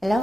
Hello?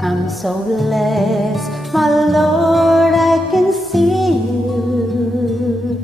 I'm so blessed, my Lord, I can see you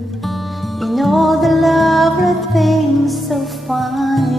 in all the lovely things so fine.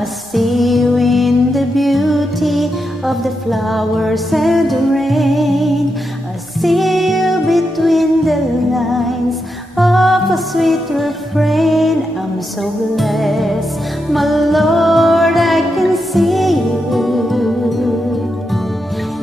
I see you in the beauty of the flowers and the rain. I see you between the lines of a sweet refrain. I'm so blessed, my Lord, I can see you.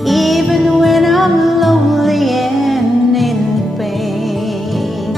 Even when I'm lonely and in pain,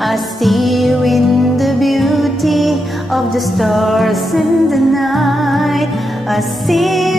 I see you of the stars in the night. I see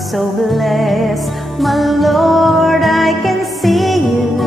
so blessed, my Lord, I can see you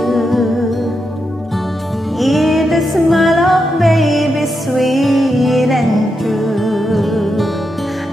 in the smile of baby, sweet and true.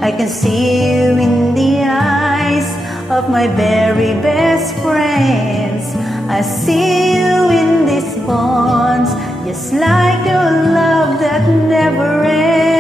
I can see you in the eyes of my very best friends. I see you in these bonds, just like a love that never ends.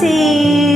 See.